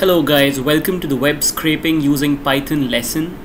Hello guys, welcome to the web scraping using Python lesson.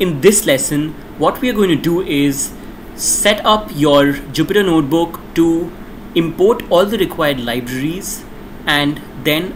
In this lesson, what we are going to do is set up your Jupyter notebook to import all the required libraries and then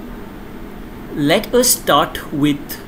let us start with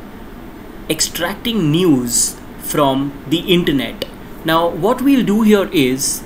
extracting news from the internet. Now what we'll do here is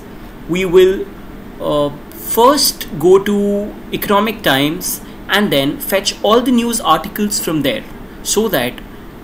we will uh, first go to Economic Times and then fetch all the news articles from there so that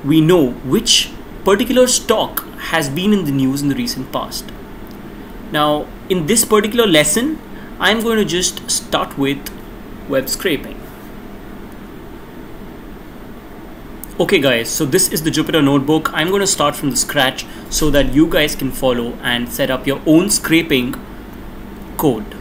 we know which particular stock has been in the news in the recent past. Now, in this particular lesson, I'm going to just start with web scraping. Okay guys, so this is the Jupyter notebook. I'm going to start from the scratch so that you guys can follow and set up your own scraping code.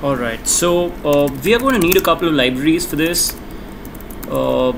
Alright, so uh, we are going to need a couple of libraries for this. Uh,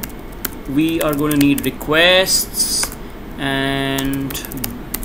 we are going to need requests and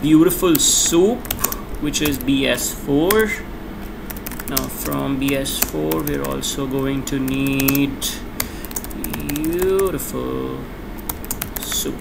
beautiful soup which is bs4 now from bs4 we're also going to need beautiful soup.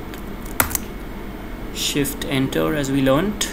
Shift enter as we learned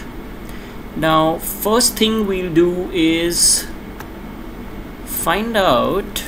now first thing we'll do is find out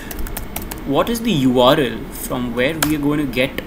what is the URL from where we are going to get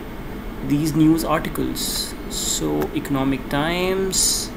these news articles. So economic times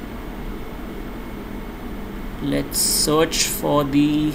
let's search for the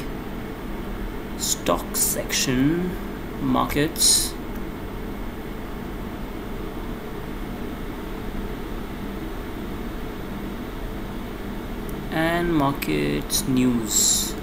stock section markets. And markets news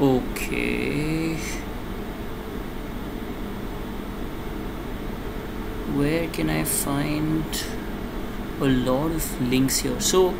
okay. Where can I find a lot of links here? So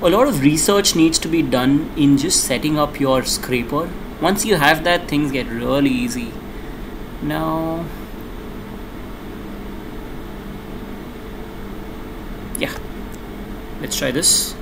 a lot of research needs to be done in just setting up your scraper. Once you have that things get really easy. Now yeah let's try this.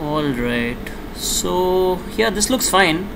All right so yeah this looks fine.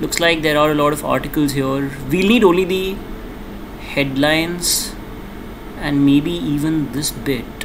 Looks like there are a lot of articles here. We'll need only the headlines and maybe even this bit.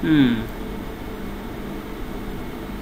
Hmm.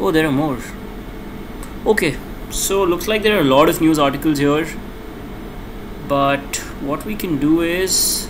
Oh there are more. Okay so looks like there are a lot of news articles here. But what we can do is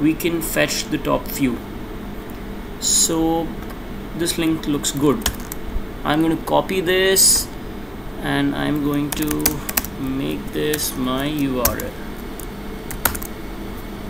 we can fetch the top few. So this link looks good I'm going to copy this and I'm going to make this my URL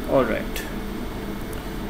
alright.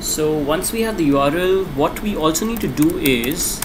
So once we have the URL what we also need to do is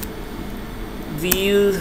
we'll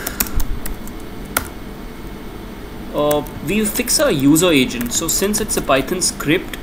uh, we'll fix our user agent. So since it's a Python script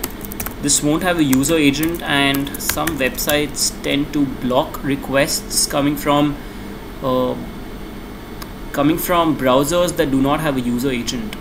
this won't have a user agent and some websites tend to block requests coming from uh, coming from browsers that do not have a user agent.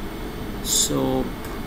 So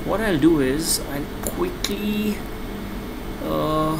what I'll do is I'll quickly uh,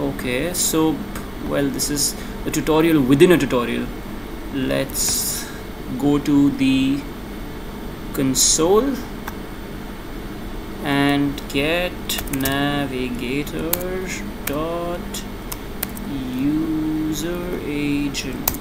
okay so well this is a tutorial within a tutorial. Let's go to the console and get navigator dot user agent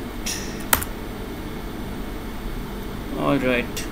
all right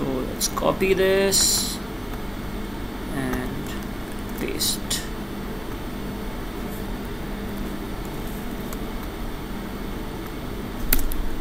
so let's copy this and paste.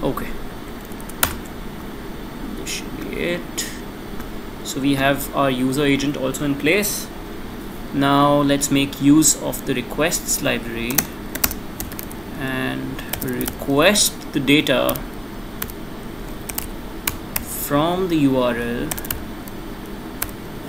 Okay. This should be it. So we have our user agent also in place. Now let's make use of the requests library and request the data from the URL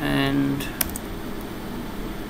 and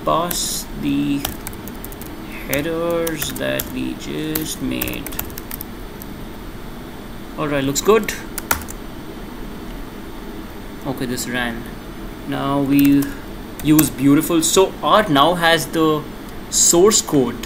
pass the headers that we just made. Alright looks good. Okay this ran. Now we use beautiful so art now has the source code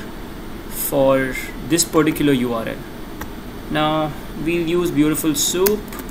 for this particular URL now we'll use beautiful soup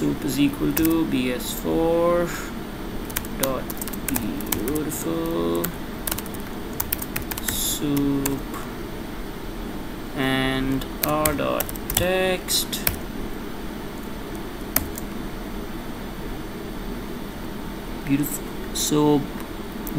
soup is equal to bs4 dot beautiful. Soup. And r dot text. Beautiful. So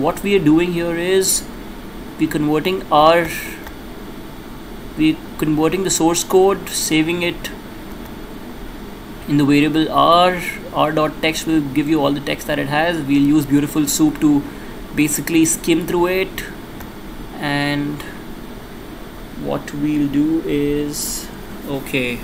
what we are doing here is we converting our we converting the source code saving it in the variable r r dot text will give you all the text that it has. We'll use beautiful soup to basically skim through it. And what we'll do is okay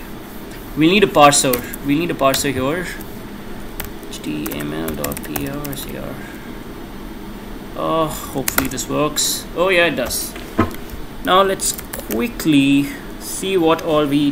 we need a parser. We need a parser here. HTML html.parser oh hopefully this works. Oh yeah it does. Now let's quickly see what all we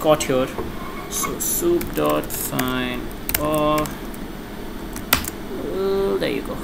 got here so soup dot find oh, oh there you go.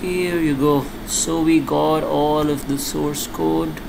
Here you go. So we got all of the source code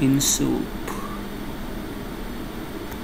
in soup.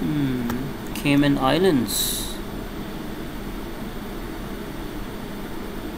Hmm. Cayman Islands.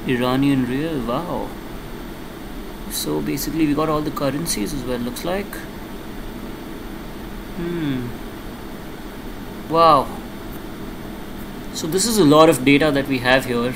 Iranian rial. Wow. So basically we got all the currencies as well looks like. Hmm wow. So this is a lot of data that we have here.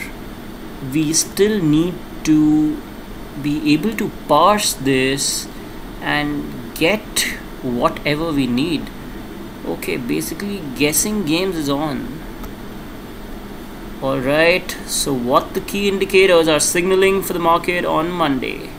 We still need to be able to parse this and get whatever we need. Okay basically guessing games is on. Alright so what the key indicators are signaling for the market on Monday?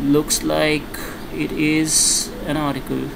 Looks like it is an article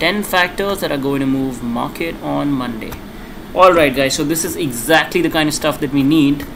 10 factors that are going to move market on Monday. Alright guys so this is exactly the kind of stuff that we need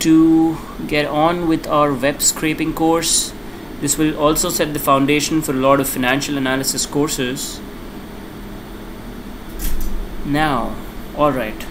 to get on with our web scraping course. This will also set the foundation for a lot of financial analysis courses. Now alright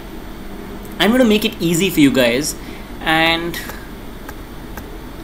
I'm going to make it easy for you guys and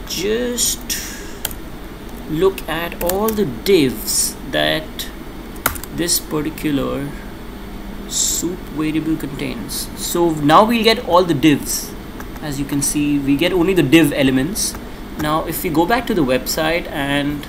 just look at all the divs that this particular soup variable contains. So now we'll get all the divs. As you can see we get only the div elements. Now if we go back to the website and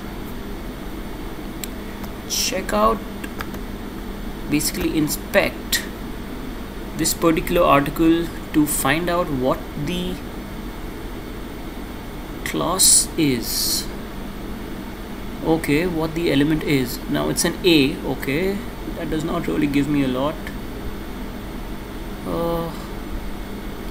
check out basically inspect this particular article to find out what the class is okay what the element is. Now it's an A okay. That does not really give me a lot. Uh,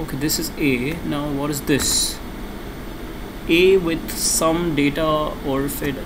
okay this is A. Now what is this? A with some data or fed.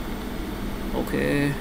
Okay.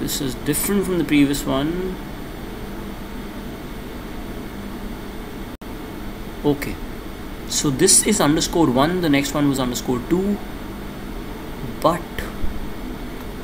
This is different from the previous one. Okay. So this is underscore 1 the next one was underscore 2 but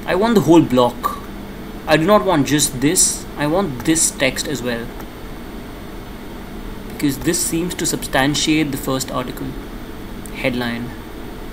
I want the whole block. I do not want just this. I want this text as well. Because this seems to substantiate the first article. Headline.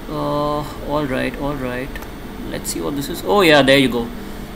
Uh, alright alright let's see what this is. Oh yeah there you go.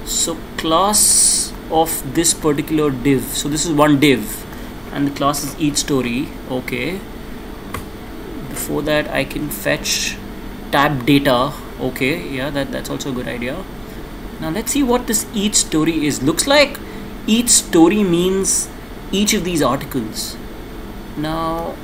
So class of this particular div. So this is one div. And the class is each story. Okay. Before that I can fetch tab data okay yeah that that's also a good idea. Now let's see what this each story is looks like. Each story means each of these articles. Now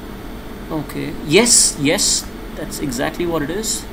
okay yes yes that's exactly what it is.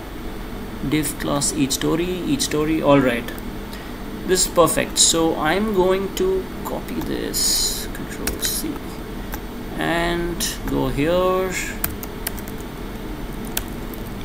Div class each story each story all right. This is perfect. So I'm going to copy this control C and go here.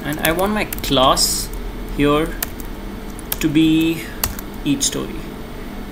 And I want my class here to be each story.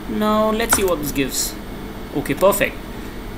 Now let's see what this gives. Okay perfect.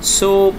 So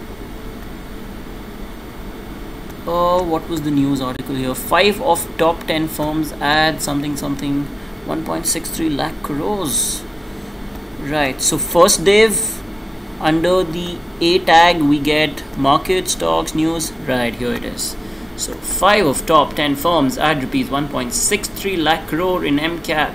uh, what was the news article here? 5 of top 10 firms add something something 1.63 lakh crores. Right so first div under the A tag we get market stocks news. Right here it is so 5 of top 10 firms add rupees 1.63 lakh crore in MCAP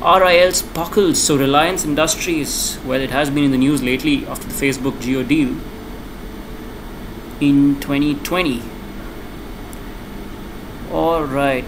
RIL sparkles so Reliance Industries well it has been in the news lately after the Facebook Jio deal. In 2020 all right.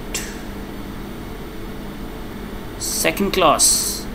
Second class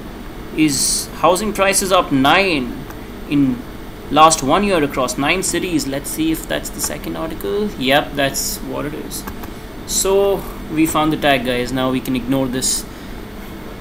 is housing prices up 9 in last one year across nine cities. Let's see if that's the second article. Yep that's what it is. So we found the tag guys. Now we can ignore this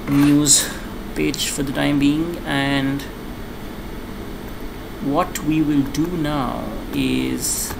news page for the time being. And what we will do now is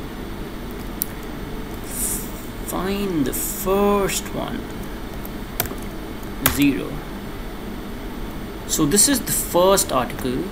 find the first one. Zero. So this is the first article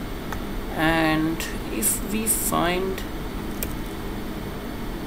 and if we find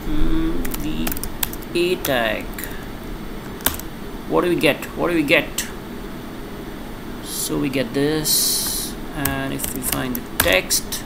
um, the a tag what do we get? What do we get? So we get this and if we find the text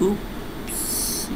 oops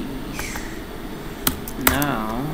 now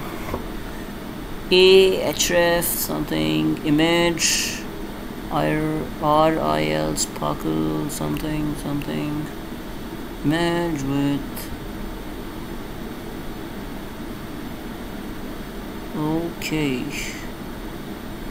a href something image r r i l sparkle something something merge with okay.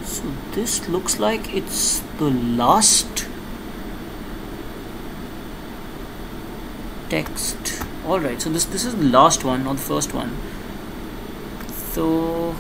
So this looks like it's the last text. Alright so this this is the last one not the first one. So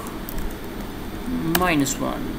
minus one.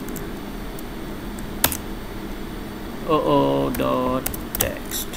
Uh oh dot text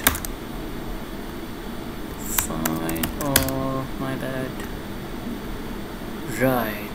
fine oh my bad right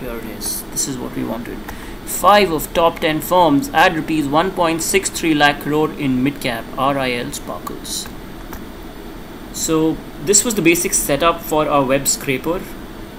here it is. This is what we wanted. 5 of top 10 firms add rupees 1.63 lakh crore in midcap RIL sparkles. So this was the basic setup for our web scraper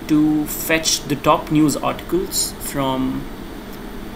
to fetch the top news articles from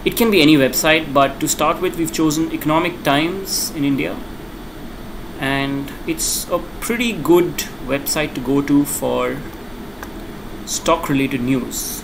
it can be any website but to start with we've chosen economic times in india. And it's a pretty good website to go to for stock related news.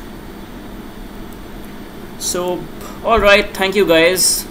So all right thank you guys.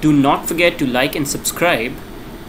Do not forget to like and subscribe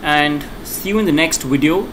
and see you in the next video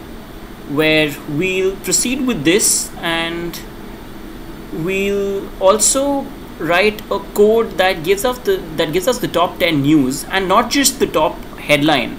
where we'll proceed with this and we'll also write a code that gives us the that gives us the top 10 news and not just the top headline.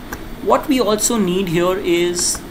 What we also need here is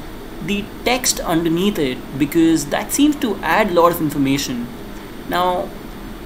the text underneath it because that seems to add a lot of information. Now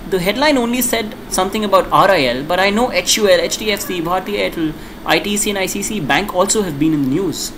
the headline only said something about RIL but I know HUL, HDFC, Bharti Airtel, ITC and ICICI bank also have been in the news.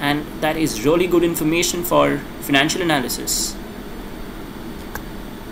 And that is really good information for financial analysis.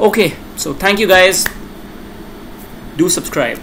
Okay so thank you guys. Do subscribe